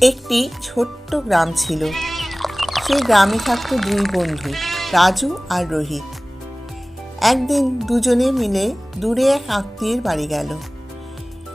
একটি ছোট্ট গ্রাম ছিল। সেই গ্রামে থাকতো দুই বন্ধু, রাজু আর রোহিত। একদিন দুজনে মিলে দূরে এক আত্মীয়ের বাড়ি গেল।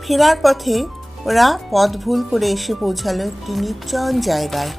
ফেরার পথে ওরা পথ ভুল করে এসে পৌঁছালো একটি নির্জন জায়গায়।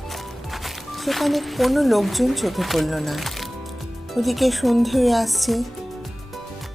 সেখানে কোনো লোকজন চোখে পড়ল না। ওদিকে সন্ধে হয়ে আসছে।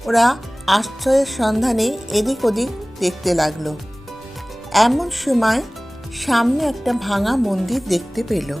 ওরা আশ্রয়ের সন্ধানে এদিক ওদিক দেখতে লাগল। এমন সময় সামনে একটা ভাঙা মন্দির দেখতে পেল।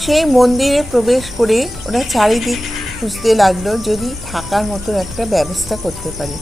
সেই মন্দিরে প্রবেশ করে ওরা চারিদিক খুঁজতে লাগল যদি থাকার মতো একটা ব্যবস্থা করতে পারে।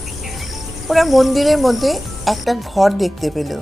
ওরা মন্দিরের মধ্যে একটা ঘর দেখতে পেল।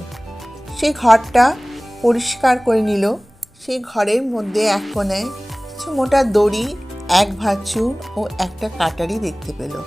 সেই ঘরটা পরিষ্কার করে নিল। সেই ঘরের মধ্যে এক কোনায় কিছু মোটা দড়ি, এক ভাঁজ চুন ও একটা কাটারি দেখতে পেল।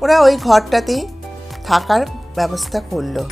ওরা ওই ঘরটাতে থাকার ব্যবস্থা করল।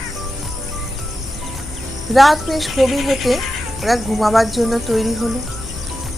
রাত বেশ গভীর হতে ওরা ঘুমাবার জন্য তৈরি হলো।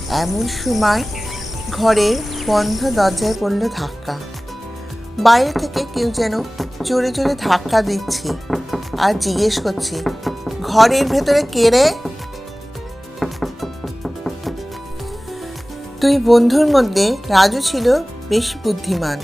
এমন সময় ঘরের বন্ধ দরজায় পড়ল ধাক্কা। বাইরে থেকে কেউ যেন জোরে জোরে ধাক্কা দিচ্ছে আর জিজ্ঞেস করছে, ঘরের ভেতরে কে রে? দুই বন্ধুর মধ্যে রাজু ছিল বেশ বুদ্ধিমান।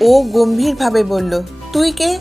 ও গম্ভীরভাবে বলল, তুই কে?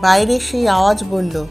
বাইরে সেই আওয়াজ বলল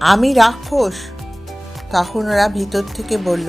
আমি রাক্ষস? তখন ওরা ভিতর থেকে বলল,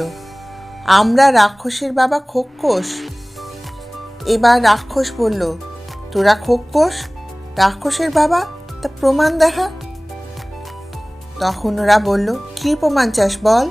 আমরা রাক্ষসের বাবা খোক্কস এবার রাক্ষস বলল, তোরা খোক্কস রাক্ষসের বাবা? তা প্রমাণ দেখা। তখন ওরা বলল, কী প্রমাণ চাস বল?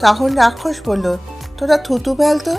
তখন রাক্ষস বলল, তোরা থুতু ফেল তো?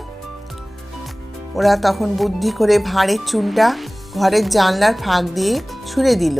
ওরা তখন বুদ্ধি করে ভাঁড়ের চুনটা ঘরের জানলার ফাঁক দিয়ে ছুঁড়ে দিল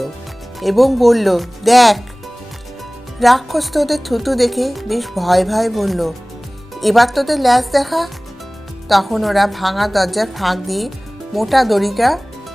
এবং বলল, দেখ রাক্ষস তোদের থুতু দেখে বেশ ভয় ভয় বলল, এবার তোদের ল্যাস দেখা? তখন ওরা ভাঙা দরজার ফাঁক দিয়ে মোটা দড়িটা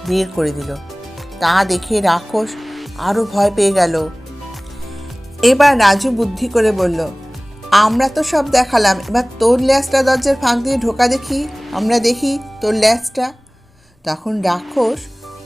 বের করে দিল। তা দেখে রাক্ষস আরও ভয় পেয়ে গেল। এবার রাজু বুদ্ধি করে বলল, আমরা তো সব দেখালাম, এবার তোর ল্যাসটা দরজার ফাঁক দিয়ে ঢোকা দেখি, আমরা দেখি তোর ল্যাসটা তখন রাক্ষস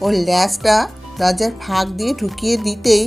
ওর ল্যাসটা দরজার ফাঁক দিয়ে ঢুকিয়ে দিতেই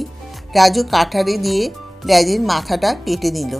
রাজু কাঠারি দিয়ে ল্যাজের মাথাটা কেটে নিল।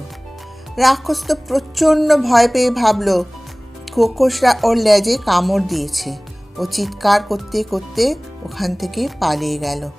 রাক্ষস তো প্রচণ্ড ভয় পেয়ে ভাবল, খোকসরা ওর ল্যাজে কামড় দিয়েছে। ও চিৎকার করতে করতে ওখান থেকে পালিয়ে গেল।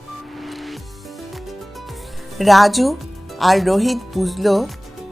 রাজু আর রোহিত বুঝল,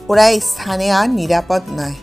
ওরা এই স্থানে আর নিরাপদ নয়।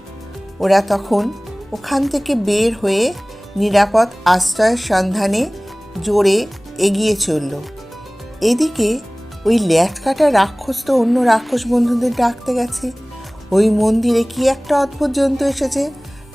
ওরা তখন ওখান থেকে বের হয়ে নিরাপদ আশ্রয়ের সন্ধানে জোরে এগিয়ে চলল। এদিকে ওই ল্যাট কাটা রাক্ষস তো অন্য রাক্ষস বন্ধুদের ডাকতে গেছে। ওই মন্দিরে কি একটা অদ্ভুত জন্তু এসেছে,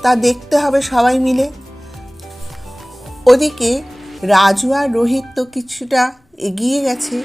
তা দেখতে হবে সবাই মিলে। ওদিকে রাজু আর রোহিত তো কিছুটা এগিয়ে গেছে।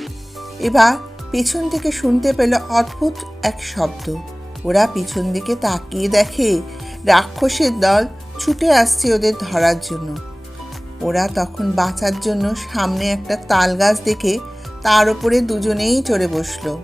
এবার পেছন থেকে শুনতে পেল অদ্ভুত এক শব্দ। ওরা পিছন দিকে তাকিয়ে দেখে রাক্ষসের দল ছুটে আসছে ওদের ধরার জন্য। ওরা তখন বাঁচার জন্য সামনে একটা তাল গাছ দেখে তার উপরে দুজনেই চড়ে বসল।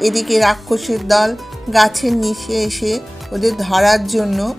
এদিকে রাক্ষসের দল গাছের নিচে এসে ওদের ধরার জন্য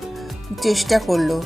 চেষ্টা করল।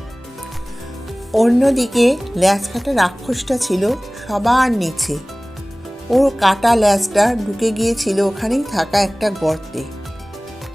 অন্যদিকে ল্যাজ কাটা রাক্ষসটা ছিল সবার নিচে। ওর কাটা ল্যাজটা ঢুকে গিয়েছিল ওখানেই থাকা একটা গর্তে।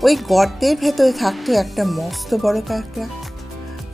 ওই গর্তের ভেতরে থাকতো একটা মস্ত বড় কাঁকড়া।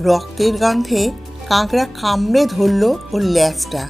রক্তের গন্ধে কাঁকড়া কামড়ে ধরলো ওর ল্যাজটা।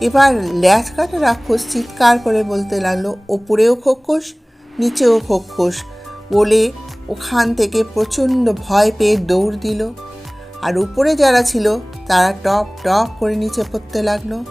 এবার ল্যাজ কাটা রাক্ষস চিৎকার করে বলতে লাগল, ওপরেও খোকস, নিচেও খোকস। বলে ওখান থেকে প্রচণ্ড ভয় পেয়ে দৌড় দিল। আর উপরে যারা ছিল, তারা টপ টপ করে নিচে পড়তে লাগল।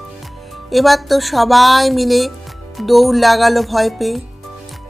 এবার তো সবাই মিলে দৌড় লাগালো ভয় পেয়ে।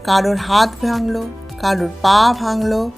কারোর হাত ভাঙলো, কারোর পা ভাঙলো,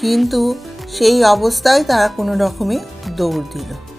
কিন্তু সেই অবস্থায় তারা কোনো রকমে দৌড় দিল।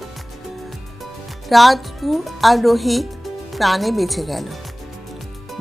রাজু আর রোহিত প্রাণে বেঁচে গেল।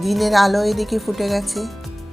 দিনের আলো এদিকে ফুটে গেছে।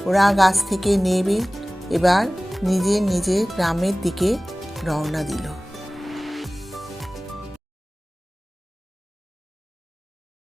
ওরা গাছ থেকে নেবে, এবার নিজের নিজের গ্রামের দিকে রওনা দিল।